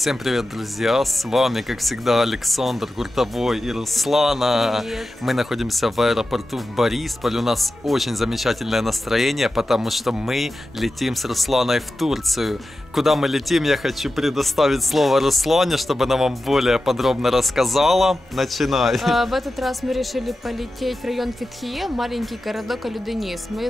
Всем привет, друзья! С вами, как всегда, Александр Гуртовой и Руслана. Привет. Мы находимся в аэропорту в Борисполе. У нас очень замечательное настроение, потому что мы летим с Русланой в Турцию. Куда мы летим, я хочу предоставить слово Руслане, чтобы она вам более подробно рассказала. Начинай. А, В этот раз мы решили полететь в район Фитхие, маленький городок Алюденис. Мы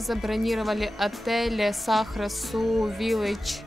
забронировали отель Сахра Су Village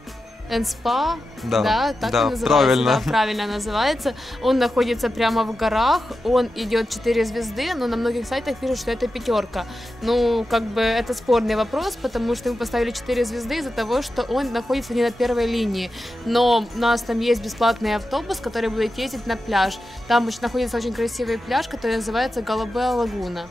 and Spa. Да, так да, и называется. правильно. Да, правильно называется. Он находится прямо в горах, он идет 4 звезды, но на многих сайтах пишут, что это пятерка. Ну, как бы это спорный вопрос, потому что мы поставили 4 звезды из-за того, что он находится не на первой линии. Но у нас там есть бесплатный автобус, который будет ездить на пляж. Там находится очень красивый пляж, который называется Голубая лагуна.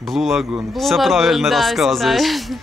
Blue Lagoon. Blue Все правильно да, рассказываешь. правильно.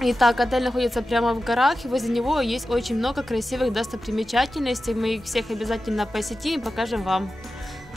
Итак, отель находится прямо в горах, и возле него есть очень много красивых достопримечательностей. Мы их всех обязательно посетим и покажем вам.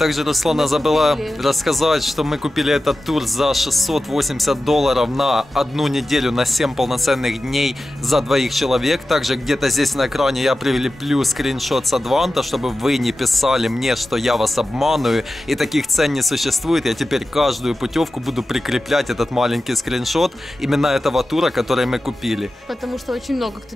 Также Руслана забыла рассказать, что мы купили этот тур за 680 долларов на одну неделю, на 7 полноценных дней за двоих человек. Также где-то здесь на экране я прилеплю скриншот с Адванта, чтобы вы не писали мне, что я вас обманываю. И таких цен не существует. Я теперь каждую путевку буду прикреплять этот маленький скриншот именно этого тура, который мы купили. Потому что очень много кто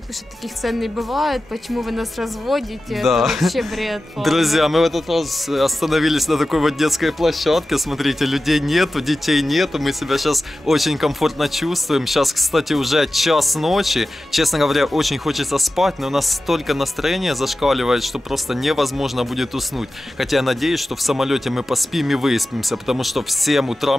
пишет, таких цен не бывает, почему вы нас разводите, Да. это вообще бред. полный. Друзья, мы в этот раз остановились на такой вот детской площадке. Смотрите, людей нету, детей нету. Мы себя сейчас очень комфортно чувствуем. Сейчас, кстати, уже час ночи. Честно говоря, очень хочется спать, но у нас столько настроения зашкаливает, что просто невозможно будет уснуть. Хотя я надеюсь, что в самолете мы поспим и выспимся, потому что в 7 утра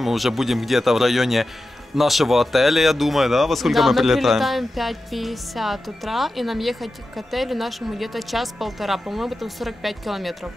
мы уже будем где-то в районе нашего отеля, я думаю, да? Во сколько да, мы мы прилетаем? прилетаем 5.50 утра, и нам ехать к отелю нашему где-то час-полтора, по-моему, там 45 километров.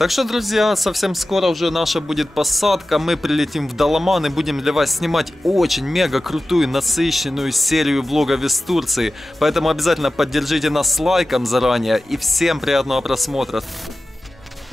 Так что, друзья, совсем скоро уже наша будет посадка. Мы прилетим в Даламан и будем для вас снимать очень мега крутую, насыщенную серию влогов из Турции. Поэтому обязательно поддержите нас лайком заранее. И всем приятного просмотра.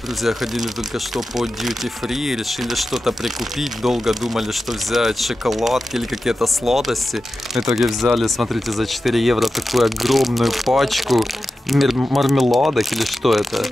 Друзья, ходили только что по duty free, решили что-то прикупить, долго думали, что взять шоколадки или какие-то сладости. В итоге взяли, смотрите, за 4 евро такую огромную пачку мармеладок или что это?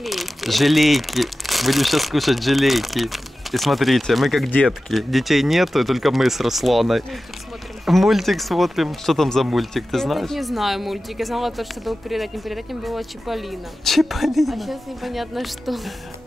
Желейки. Будем сейчас кушать желейки. И смотрите, мы как детки. Детей нету, только мы с Русланой. Мультик смотрим. Мультик смотрим. Что там за мультик, ты Я знаешь? так не знаю мультик. Я знала то, что был перед этим. Перед этим была Чиполлино. А Чиполлино. сейчас непонятно что.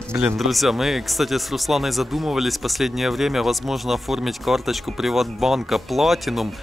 Блин, друзья, мы, кстати, с Русланой задумывались в последнее время, возможно, оформить карточку Приватбанка Platinum,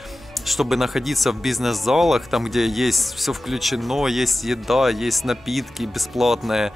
чтобы находиться в бизнес-залах, там, где есть все включено, есть еда, есть напитки бесплатные,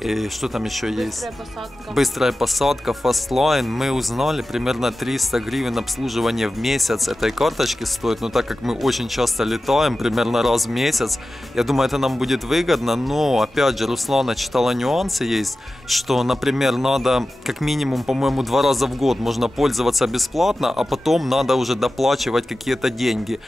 и что там еще есть? Быстрая посадка. Быстрая посадка, Fastlane. Мы узнали, примерно 300 гривен обслуживания в месяц этой карточки стоит. Но так как мы очень часто летаем, примерно раз в месяц, я думаю, это нам будет выгодно. Но, опять же, Руслана читала нюансы есть, что, например, надо как минимум, по-моему, два раза в год можно пользоваться бесплатно, а потом надо уже доплачивать какие-то деньги.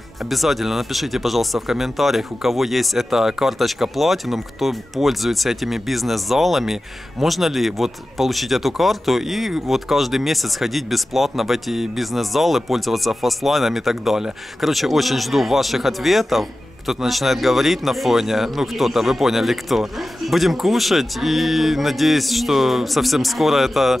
Обязательно напишите, пожалуйста, в комментариях, у кого есть эта карточка Platinum, кто пользуется этими бизнес-залами, можно ли вот получить эту карту и вот каждый месяц ходить бесплатно в эти бизнес-залы, пользоваться фастлайном и так далее. Короче, очень жду ваших ответов. Кто-то начинает говорить на фоне, ну кто-то, вы поняли кто. Будем кушать и надеюсь, что совсем скоро эта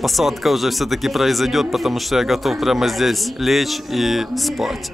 посадка уже все-таки произойдет, потому что я готов прямо здесь лечь и спать.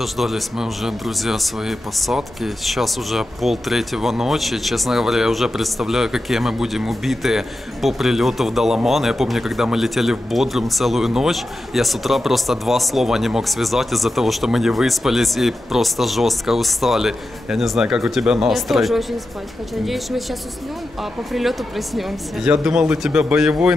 Дождались мы уже, друзья, своей посадки. Сейчас уже пол третьего ночи. Честно говоря, я уже представляю, какие мы будем убитые по прилету в Даламан. Я помню, когда мы летели в Бодрум целую ночь, я с утра просто два слова не мог связать из-за того, что мы не выспались и просто жестко устали. Я не знаю, как у тебя Я настрой. тоже очень спать хочу. Надеюсь, мы сейчас уснем, а по прилету проснемся. Я думал, у тебя боевой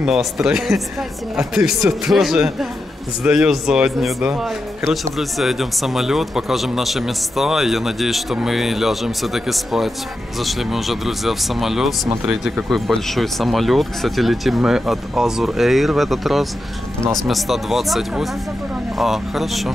настрой. Я спать сильно А ты все тоже Да. Сдаешь заднюю, да? Короче, друзья, идем в самолет, покажем наши места. И я надеюсь, что мы ляжем все-таки спать. Зашли мы уже, друзья, в самолет. Смотрите, какой большой самолет. Кстати, летим мы от Azur Air в этот раз. У нас места 28. А, хорошо.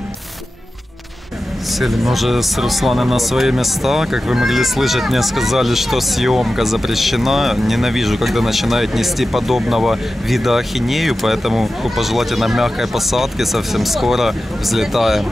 Сели мы уже с Русланом на свои места. Как вы могли слышать, мне сказали, что съемка запрещена. Ненавижу, когда начинают нести подобного вида ахинею, поэтому пожелайте нам мягкой посадки. Совсем скоро взлетаем.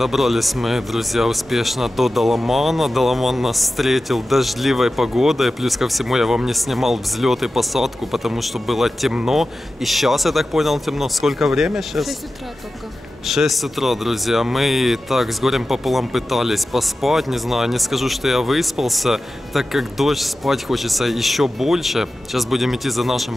Добрались мы, друзья, успешно до Доломана. Доломан нас встретил дождливой погодой. Плюс ко всему я вам не снимал взлет и посадку, потому что было темно. И сейчас, я так понял, темно. Сколько время сейчас? 6 утра только. 6 утра, друзья. Мы так с горем пополам пытались поспать. Не знаю, не скажу, что я выспался, так как дождь спать хочется еще больше. Сейчас будем идти за нашим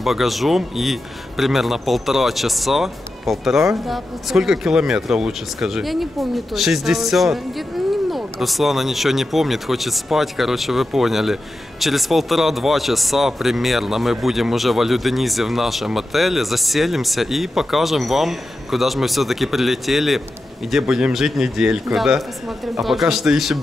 багажом и примерно полтора часа. Полтора? Да, полтора. Сколько километров лучше скажи? Я не помню точно. 60? уже. Где-то ну, немного. Руслана ничего не помнит, хочет спать, короче, вы поняли. Через полтора-два часа примерно мы будем уже в Алюденизе в нашем отеле, заселимся и покажем вам, куда же мы все-таки прилетели где будем жить недельку, Да, да? посмотрим А тоже. пока что ищем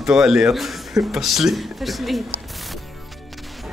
туалет. Пошли. Пошли.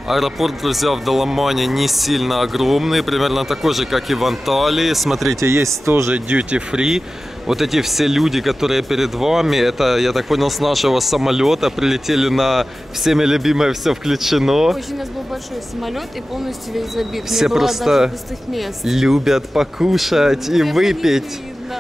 Аэропорт, друзья, в Доломане не сильно огромный, примерно такой же, как и в Анталии. Смотрите, есть тоже duty free. Вот эти все люди, которые перед вами, это, я так понял, с нашего самолета прилетели на всеми любимое «Все включено». Очень у нас был большой самолет и полностью весь забит. Все не было просто даже мест. Любят покушать и Это не выпить. видно.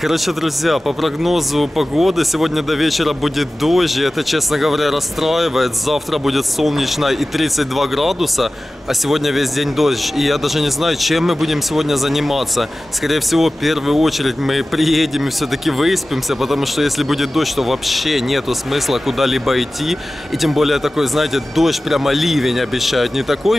Короче, друзья, по прогнозу погоды сегодня до вечера будет дождь, и это, честно говоря, расстраивает. Завтра будет солнечно и 32 градуса, а сегодня весь день дождь. И я даже не знаю, чем мы будем сегодня заниматься. Скорее всего, в первую очередь мы приедем и все-таки выспимся, потому что если будет дождь, то вообще нету смысла куда-либо идти. И тем более такой, знаете, дождь прямо ливень обещают. Не такой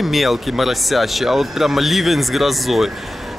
мелкий, моросящий, а вот прямо ливень с грозой.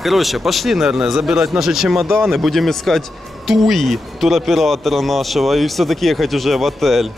Короче, пошли, наверное, забирать наши чемоданы, будем искать Туи, туроператора нашего, и все-таки ехать уже в отель.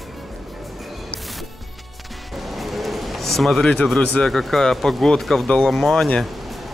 Смотрите, друзья, какая погодка в Доломане.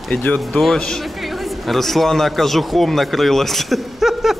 Идет дождь. Руслана кожухом накрылась.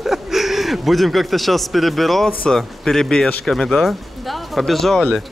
Будем как-то сейчас перебираться перебежками, да? Да, Побежали. Побежали.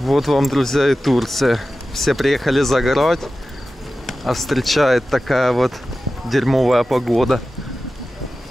Вот вам, друзья, и Турция. Все приехали загорать, а встречает такая вот дерьмовая погода.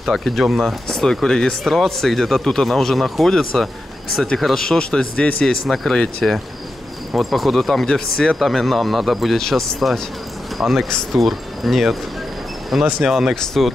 Так, идем на стойку регистрации, где-то тут она уже находится. Кстати, хорошо, что здесь есть накрытие. Вот, походу, там, где все, там и нам надо будет сейчас стать. Анекс тур. Нет. У нас не Анекс тур.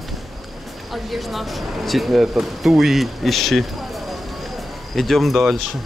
А где же наш? Ти- Это, Туи ищи. Идем дальше.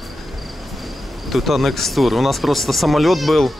Тут Анекс тур. У нас просто самолет был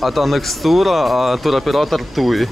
от Анекс тура, а туроператор Туи.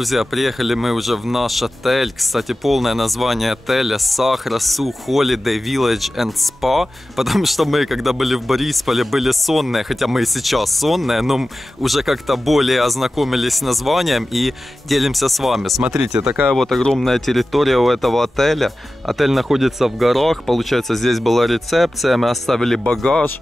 Друзья, приехали мы уже в наш отель. Кстати, полное название отеля Сахара Су Holiday Village and Spa. Потому что мы, когда были в Борисполе, были сонные, хотя мы и сейчас сонные, но уже как-то более ознакомились с названием и делимся с вами. Смотрите, такая вот огромная территория у этого отеля. Отель находится в горах, получается, здесь была рецепция, мы оставили багаж.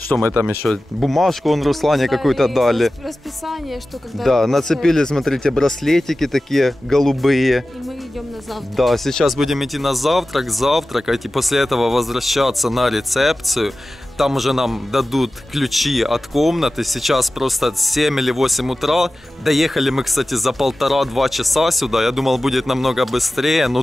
Что мы там еще? Бумажку он Руслане Да, какую-то дали. рас- Расписание, что когда... Да, нацепили, смотрите, браслетики такие голубые. И мы идем на завтра. Да, сейчас будем идти на завтрак, завтракать и после этого возвращаться на рецепцию. Там уже нам дадут ключи от комнаты. Сейчас просто 7 или 8 утра. Доехали мы, кстати, за полтора-два часа сюда. Я думал, будет намного быстрее, но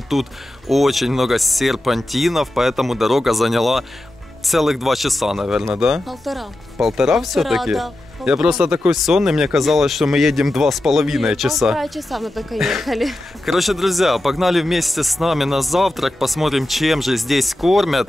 тут очень много серпантинов, поэтому дорога заняла целых два часа, наверное, да? Полтора. Полтора, Полтора, все-таки? да, Я просто такой сонный, мне казалось, что мы едем два с половиной Нет, часа. Полтора часа мы только ехали. Короче, друзья, погнали вместе с нами на завтрак, посмотрим, чем же здесь кормят.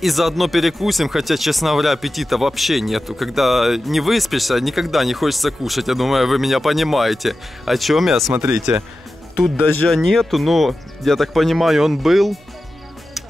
И заодно перекусим, хотя, честно говоря, аппетита вообще нету. Когда не выспишься, никогда не хочется кушать. Я думаю, вы меня понимаете. О чем я, смотрите. Тут дождя нету, но, я так понимаю, он был.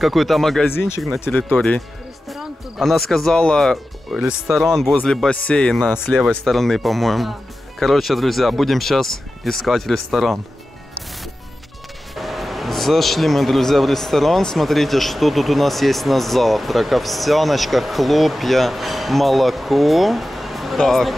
Какой-то магазинчик на территории. Туда. Она сказала, ресторан возле бассейна с левой стороны, по-моему. Да. Короче, друзья, будем сейчас искать ресторан. Зашли мы, друзья, в ресторан. Смотрите, что тут у нас есть на завтрак. Овсяночка, хлопья, молоко. Так,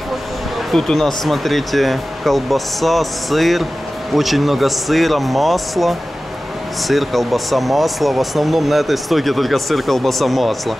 тут у нас, смотрите, колбаса, сыр. Очень много сыра, масла. Сыр, колбаса, масло. В основном на этой стойке только сыр, колбаса, масло.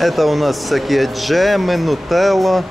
Это у нас всякие джемы, нутелла,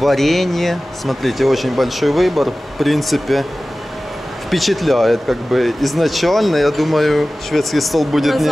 варенье. Смотрите, очень большой выбор. В принципе, впечатляет как бы изначально. Я думаю, шведский стол будет не,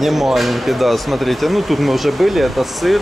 не маленький. Да, смотрите. Ну, тут мы уже были. Это сыр,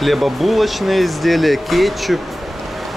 хлебобулочные изделия, кетчуп.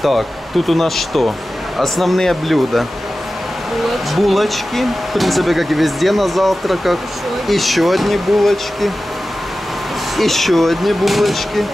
Так, тут у нас что? Основные блюда. Булочки. Булочки. В принципе, как и везде на завтраках. Еще одни булочки. Еще одни булочки.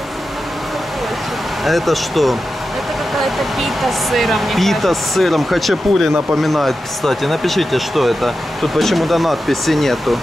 Это что? Это какая-то пита с сыром, Пита с сыром. Хачапури напоминает, кстати. Напишите, что это. Тут почему-то надписи нету.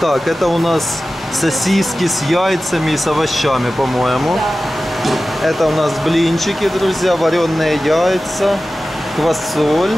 Так, это у нас сосиски с яйцами и с овощами, по-моему. Это у нас блинчики, друзья, вареные яйца, квасоль,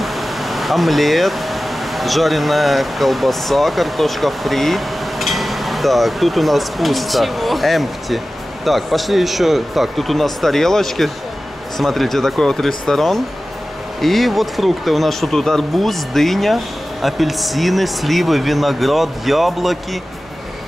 омлет, жареная колбаса, картошка фри. Так, тут у нас пусто. Ничего. Empty. Так, пошли еще. Так, тут у нас тарелочки. Смотрите, такой вот ресторан. И вот фрукты у нас что тут? Арбуз, дыня, апельсины, сливы, виноград, яблоки.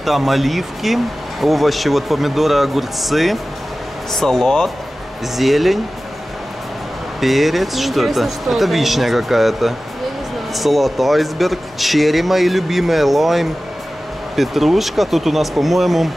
Там оливки, овощи, вот помидоры, огурцы, салат, зелень, перец. Ну, что это? что это вишня какая-то. Салат айсберг, черри мои любимые, лайм, петрушка. Тут у нас, по-моему,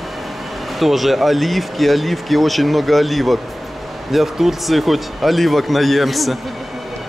тоже оливки, оливки, очень много оливок. Я в Турции хоть оливок наемся.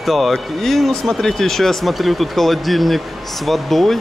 Так, и, ну, смотрите, еще я смотрю, тут холодильник с водой,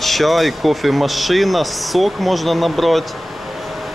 чай, кофемашина, сок можно набрать.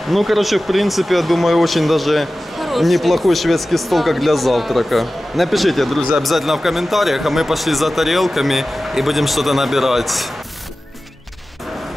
Ну, короче, в принципе, я думаю, очень даже Хороший. неплохой шведский стол, Да, как для завтрака. Напишите, друзья, обязательно в комментариях, а мы пошли за тарелками и будем что-то набирать.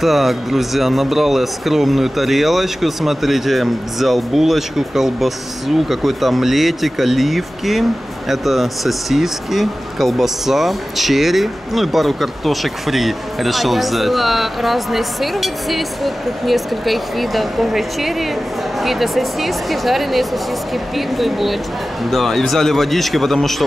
Так, друзья, набрал я скромную тарелочку. Смотрите, взял булочку, колбасу, какой-то омлетик, оливки. Это сосиски, колбаса, черри, ну и пару картошек фри решил а я взять. взяла разный сыр вот здесь, вот тут несколько их видов, тоже черри, какие-то сосиски, жареные сосиски, питу и булочку. Да, и взяли водички, потому что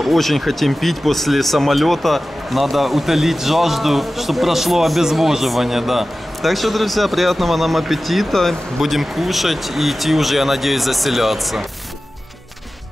очень хотим пить после самолета. Надо утолить жажду, Да, чтобы прошло обезвоживание, да. Так что, друзья, приятного нам аппетита. Будем кушать и идти уже, я надеюсь, заселяться.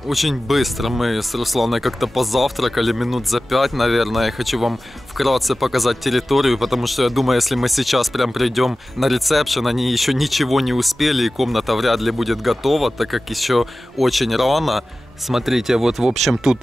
Очень быстро мы с Русланой как-то позавтракали, минут за пять, наверное. Я хочу вам вкратце показать территорию, потому что я думаю, если мы сейчас прям придем на ресепшн, они еще ничего не успели, и комната вряд ли будет готова, так как еще очень рано. Смотрите, вот в общем тут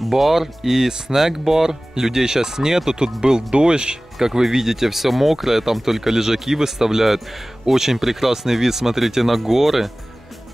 бар и снэк-бар. Людей сейчас нету, тут был дождь. Как вы видите, все мокрое, там только лежаки выставляют. Очень прекрасный вид, смотрите, на горы.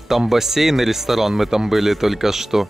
Там бассейн и ресторан, мы там были только что.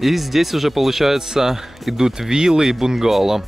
И здесь уже, получается, идут виллы и бунгало.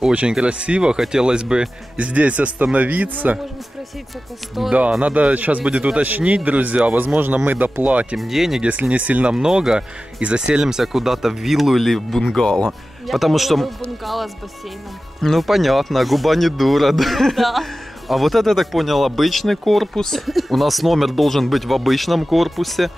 Очень красиво, хотелось бы здесь остановиться. Мы можем спросить, сколько стоит. Да, надо сейчас будет уточнить, друзья. Возможно, мы доплатим денег, если не сильно много, и заселимся куда-то в виллу или в бунгало. Я потому что- бунгало с бассейном. Ну, понятно, губа не дура, да. А вот это, я так понял, обычный корпус. У нас номер должен быть в обычном корпусе.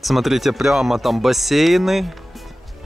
Смотрите, прямо там бассейны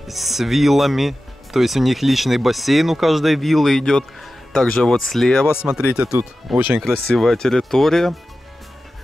с виллами. То есть у них личный бассейн у каждой виллы идет. Также вот слева, смотрите, тут очень красивая территория.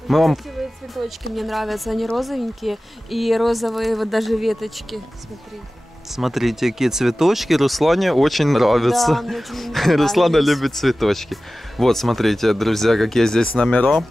Мы вам Красивые цветочки мне нравятся, они розовенькие и розовые вот даже веточки. Смотри. Смотрите, какие цветочки. Руслане очень нравятся. Да, мне очень понравились. Руслана любит цветочки. Вот, смотрите, друзья, какие здесь номера.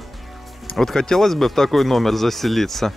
Вот хотелось бы в такой номер заселиться.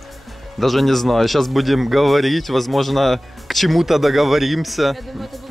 Даже не знаю, сейчас будем говорить, возможно, к чему-то договоримся. Я думаю, это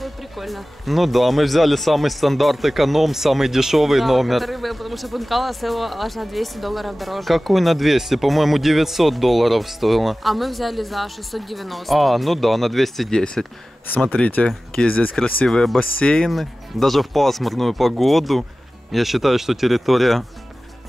прикольно. Ну да, мы взяли самый стандарт эконом, самый дешевый да, номер. который бы- потому что бунгало стоило аж на 200 долларов дороже. Какой на 200? По-моему, 900 долларов стоило. А мы взяли за 690. А, ну да, на 210. Смотрите, какие здесь красивые бассейны. Даже в пасмурную погоду. Я считаю, что территория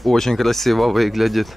очень красиво выглядит.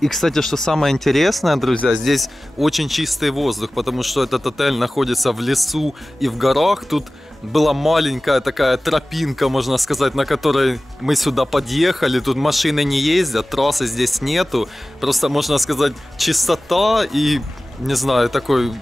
И, кстати, что самое интересное, друзья, здесь очень чистый воздух, потому что этот отель находится в лесу и в горах. Тут была маленькая такая тропинка, можно сказать, на которой мы сюда подъехали. Тут машины не ездят, трассы здесь нету. Просто, можно сказать, чистота и не знаю, такой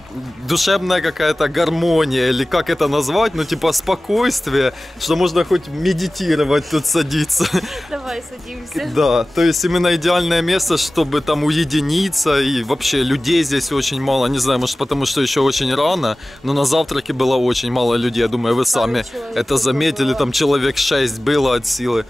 душевная какая-то гармония, или как это назвать, ну типа спокойствие, что можно хоть медитировать тут садиться. Давай садимся. Да, то есть именно идеальное место, чтобы там уединиться, и вообще людей здесь очень мало, не знаю, может потому что еще очень рано, но на завтраке было очень мало людей, я думаю, вы сами это заметили, там человек 6 было от силы.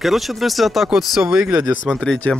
Короче, друзья, так вот все выглядит, смотрите.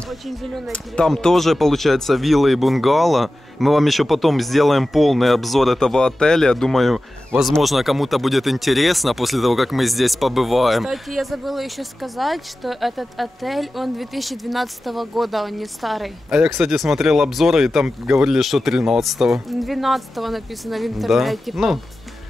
Там тоже, получается, вилла и бунгало. Мы вам еще потом сделаем полный обзор этого отеля. Думаю, возможно, кому-то будет интересно после того, как мы здесь побываем. Кстати, я забыла еще сказать, что этот отель, он 2012 года, он не старый. А я, кстати, смотрел обзоры, и там говорили, что 13-го. 12 написано в Да? интернете. Ну,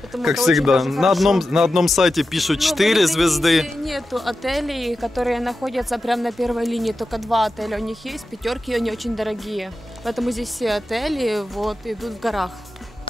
Поэтому как всегда, на одном, на одном сайте пишут Ну, 4 в Индонезии звезды. Нету отелей, которые находятся прямо на первой линии, только два отеля у них есть, пятерки они очень дорогие. Поэтому здесь все отели вот идут в горах.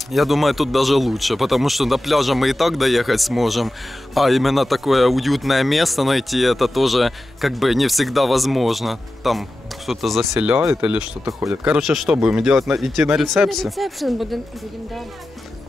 Я думаю, тут даже лучше, потому что до пляжа мы и так доехать сможем, а именно такое уютное место найти, это тоже как бы не всегда возможно. Там кто-то заселяет или что-то ходит. Короче, что будем делать? Идти на рецепцию? На ресепшн будем, будем, да.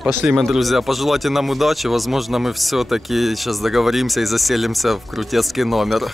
Пошли, мы, друзья, пожелайте нам удачи. Возможно, мы все-таки сейчас договоримся и заселимся в крутецкий номер.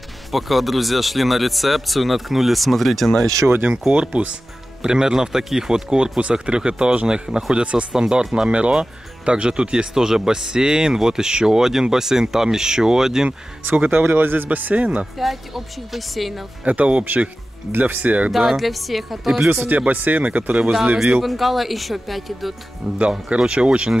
Пока, друзья, шли на рецепцию, наткнулись, смотрите, на еще один корпус. Примерно в таких вот корпусах трехэтажных находятся стандарт номера. Также тут есть тоже бассейн, вот еще один бассейн, там еще один. Сколько ты говорила здесь бассейнов? Пять общих бассейнов. Это общих для всех, да? Да, для всех. А то И плюс у остальные- тебя бассейны, которые да, возле вилл. бунгало еще пять идут. Да, короче, очень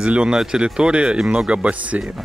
зеленая территория и много бассейна.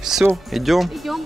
Все, идем. Идем.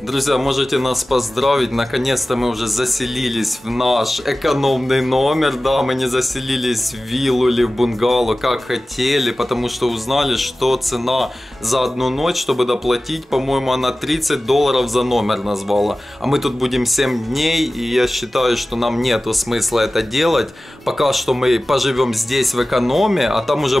Друзья, можете нас поздравить. Наконец-то мы уже заселились в наш экономный номер. Да, мы не заселились в виллу или в бунгало, как хотели, потому что узнали, что цена за одну ночь, чтобы доплатить, по-моему, она 30 долларов за номер назвала. А мы тут будем 7 дней, и я считаю, что нам нету смысла это делать. Пока что мы поживем здесь в экономе, а там уже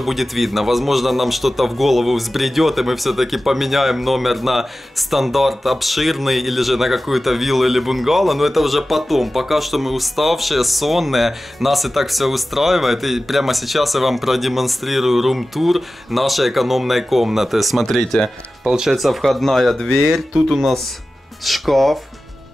будет видно. Возможно, нам что-то в голову взбредет, и мы все-таки поменяем номер на стандарт обширный или же на какую-то виллу или бунгало, но это уже потом. Пока что мы уставшие, сонные, нас и так все устраивает. И прямо сейчас я вам продемонстрирую рум-тур нашей экономной комнаты. Смотрите, получается входная дверь, тут у нас шкаф,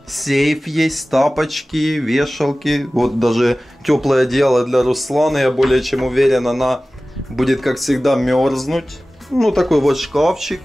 сейф есть, тапочки, вешалки. Вот даже теплое одеяло для Руслана, я более чем уверен, она будет, как всегда, мерзнуть. Ну, такой вот шкафчик.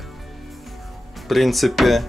В принципе,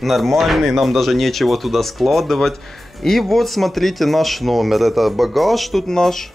нормальный, нам даже нечего туда складывать. И вот, смотрите, наш номер. Это багаж тут наш.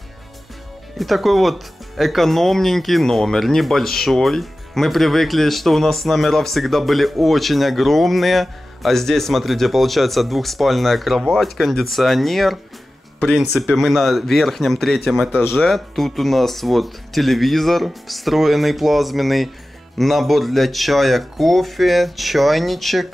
И такой вот экономненький номер, небольшой. Мы привыкли, что у нас номера всегда были очень огромные. А здесь, смотрите, получается двухспальная кровать, кондиционер. В принципе, мы на верхнем третьем этаже. Тут у нас вот телевизор встроенный плазменный. Набор для чая, кофе, чайничек.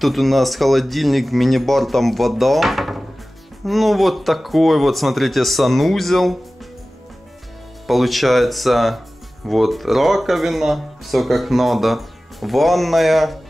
Тут у нас холодильник, мини-бар, там вода. Ну вот такой вот, смотрите, санузел. Получается, вот раковина, все как надо. Ванная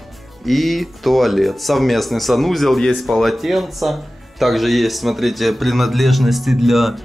и туалет. Совместный санузел, есть полотенце. Также есть, смотрите, принадлежности для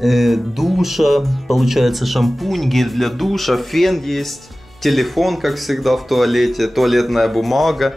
э, душа. Получается шампунь, гель для душа, фен есть. Телефон, как всегда, в туалете, туалетная бумага.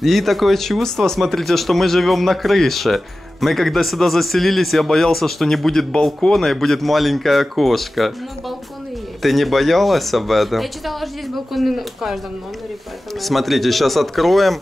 И такое чувство, смотрите, что мы живем на крыше. Мы когда сюда заселились, я боялся, что не будет балкона и будет маленькое окошко. Ну, балконы есть. Ты не боялась об этом? Я читала, что здесь балконы в каждом номере, поэтому... Смотрите, сейчас откроем,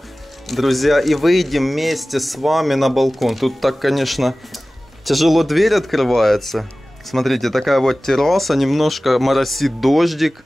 друзья, и выйдем вместе с вами на балкон. Тут так, конечно, тяжело дверь открывается. Смотрите, такая вот терраса, немножко моросит дождик.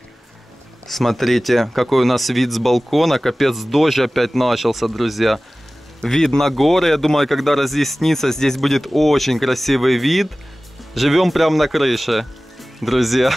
Смотрите, какой у нас вид с балкона. Капец, дождь опять начался, друзья. Вид на горы, я думаю, когда разъяснится, здесь будет очень красивый вид. Живем прямо на крыше, друзья.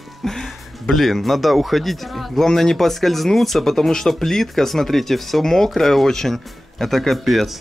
Блин, надо уходить. Главное не поскользнуться, потому что плитка, смотрите, все мокрое очень. Это капец.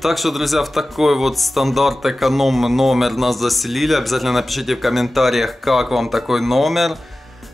Так что, друзья, в такой вот стандарт эконом номер нас заселили. Обязательно напишите в комментариях, как вам такой номер.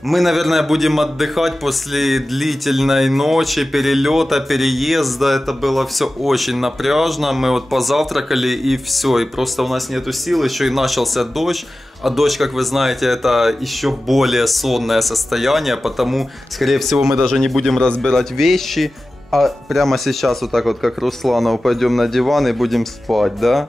Мы, наверное, будем отдыхать после длительной ночи, перелета, переезда. Это было все очень напряжно. Мы вот позавтракали и все. И просто у нас нету сил. Еще и начался дождь. А дождь, как вы знаете, это еще более сонное состояние. Потому, скорее всего, мы даже не будем разбирать вещи. А прямо сейчас, вот так вот, как Руслана, упадем на диван и будем спать, да?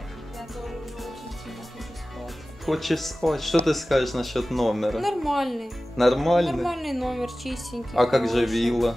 Хочешь спать? Что ты скажешь насчет номера? Нормальный. Нормальный? Нормальный номер, чистенький. А как же вилла?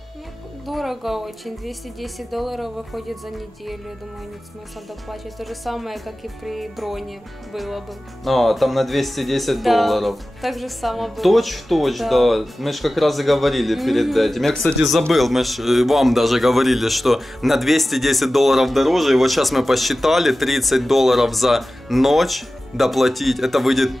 Ну, дорого очень. 210 долларов выходит за неделю. Я думаю, нет смысла доплачивать. То же самое, как и при броне было бы. А, там на 210 Да. долларов. Так же само было. Точь в точь, да. Да. Мы же как раз и говорили перед Мгм. этим. Я, кстати, забыл, мы ж э, вам даже говорили, что на 210 долларов дороже. И вот сейчас мы посчитали 30 долларов за ночь доплатить, это выйдет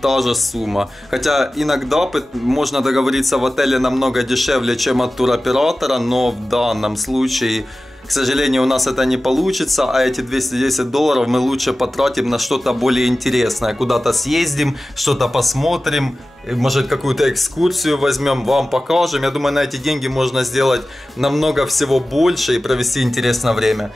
та же сумма. Хотя иногда можно договориться в отеле намного дешевле, чем от туроператора, но в данном случае, сожалению, у нас это не получится, а эти 210 долларов мы лучше потратим на что-то более интересное. Куда-то съездим, что-то посмотрим, может какую-то экскурсию возьмем, вам покажем. Я думаю, на эти деньги можно сделать намного всего больше и провести интересное время.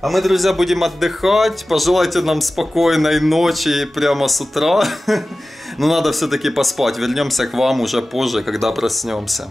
А мы, друзья, будем отдыхать. Пожелайте нам спокойной ночи прямо с утра. Но надо все-таки поспать. Вернемся к вам уже позже, когда проснемся.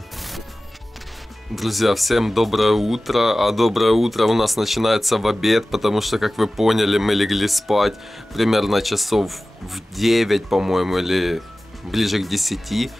Друзья, всем доброе утро. А доброе утро у нас начинается в обед, потому что, как вы поняли, мы легли спать примерно часов в 9, по-моему, или ближе к 10.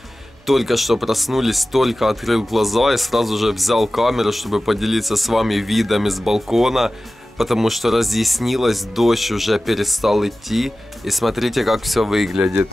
Только что проснулись, только открыл глаза и сразу же взял камеру, чтобы поделиться с вами видами с балкона, потому что разъяснилось, дождь уже перестал идти. И смотрите, как все выглядит.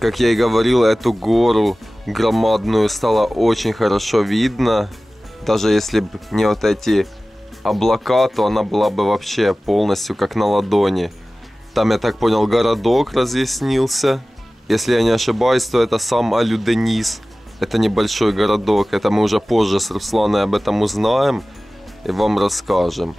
Как я и говорил, эту гору громадную стало очень хорошо видно. Даже если бы не вот эти облака, то она была бы вообще полностью как на ладони. Там, я так понял, городок разъяснился. Если я не ошибаюсь, то это сам Алюденис. Это небольшой городок. Это мы уже позже с Русланой об этом узнаем и вам расскажем.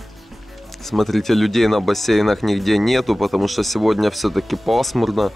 Смотрите, людей на бассейнах нигде нету, потому что сегодня все-таки пасмурно.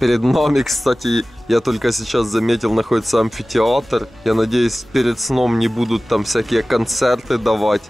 Перед нами, кстати, я только сейчас заметил, находится амфитеатр. Я надеюсь, перед сном не будут там всякие концерты давать.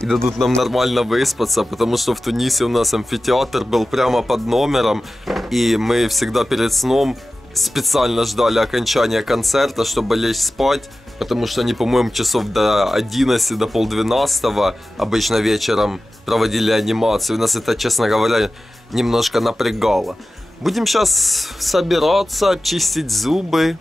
И дадут нам нормально выспаться, потому что в Тунисе у нас амфитеатр был прямо под номером. И мы всегда перед сном специально ждали окончания концерта, чтобы лечь спать. Потому что они, по-моему, часов до 11, до полдвенадцатого обычно вечером проводили анимацию. И нас это, честно говоря, немножко напрягало. Будем сейчас собираться, чистить зубы.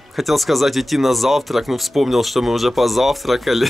Хотел сказать идти на завтрак, но вспомнил, что мы уже позавтракали.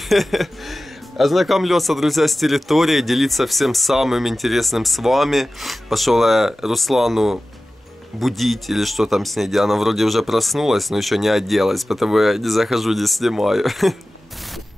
Ознакомливаться, друзья, с территорией, делиться всем самым интересным с вами. Пошел я Руслану будить или что там с ней, она вроде уже проснулась, но еще не оделась, потому я не захожу, не снимаю.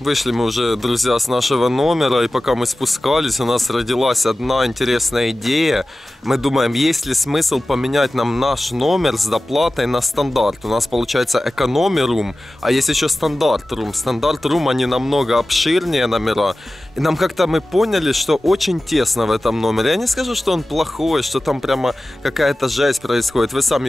Вышли мы уже, друзья, с нашего номера, и пока мы спускались, у нас родилась одна интересная идея. Мы думаем, есть ли смысл поменять нам наш номер с доплатой на стандарт. У нас получается economy room, а есть еще standard room. Standard room, они намного обширнее номера. И нам как-то мы поняли, что очень тесно в этом номере. Я не скажу, что он плохой, что там прямо какая-то жесть происходит. Вы сами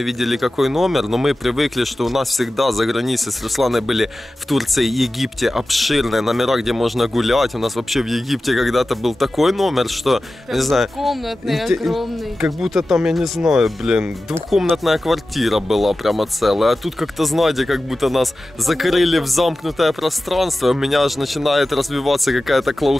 видели, какой номер, но мы привыкли, что у нас всегда за границей с Русланой были в Турции и Египте обширные номера, где можно гулять. У нас вообще в Египте когда-то был такой номер, что, не знаю, Комнатный, Инте- огромный. как будто там, я не знаю, блин, двухкомнатная квартира была прямо целая. А тут как-то, знаете, как будто нас закрыли в замкнутое пространство. и У меня аж начинает развиваться какая-то клаустрофобия.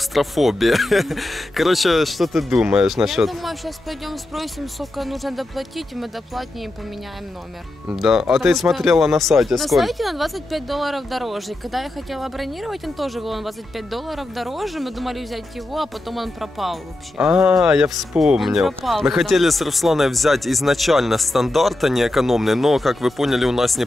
Короче, что ты думаешь Я насчет... думаю, сейчас пойдем спросим, сколько нужно доплатить, и мы доплатнем и поменяем номер. Да, а ты смотрела на сайте На сколько? сайте на 25 долларов дороже. Когда я хотела бронировать, он тоже был на 25 долларов дороже. Мы думали взять его, а потом он пропал вообще. А, я вспомнил. Он пропал, Мы хотели с Русланой взять изначально стандарт, а не экономный, но, как вы поняли, у нас не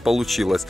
получилось.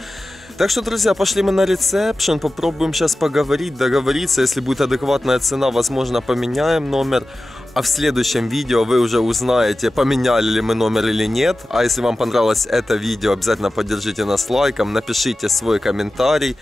Так что, друзья, пошли мы на ресепшн, попробуем сейчас поговорить, договориться. Если будет адекватная цена, возможно, поменяем номер. А в следующем видео вы уже узнаете, поменяли ли мы номер или нет. А если вам понравилось это видео, обязательно поддержите нас лайком, напишите свой комментарий.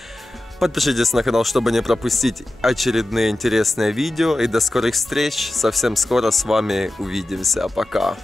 Подпишитесь на канал, чтобы не пропустить очередные интересные видео. И до скорых встреч. Совсем скоро с вами увидимся. Пока.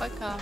Пока.